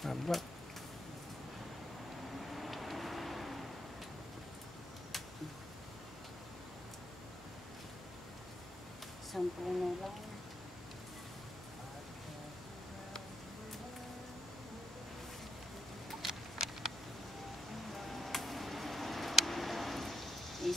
Ha, buat. Sempurna lah.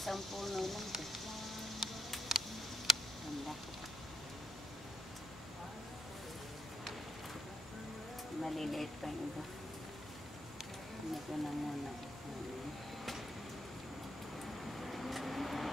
Sampul nombor 2 Maliliit pa yung iba. Ano ko na muna.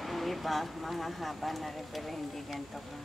Yung iba, mahahaba na rin pero hindi ganito ka.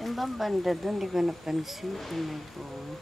Yung bang banda doon, di ko napansin kung may buo.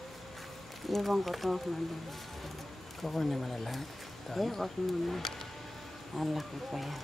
Iwan ko to, madali. Kukunin mo na lahat. Eh, wag mo na. Ang laki pa yan.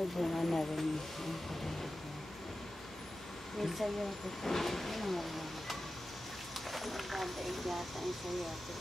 Ay, bunga na rin. Ang na. May sayote pa. Ano nga lang. Ang ganda yata ang sayote.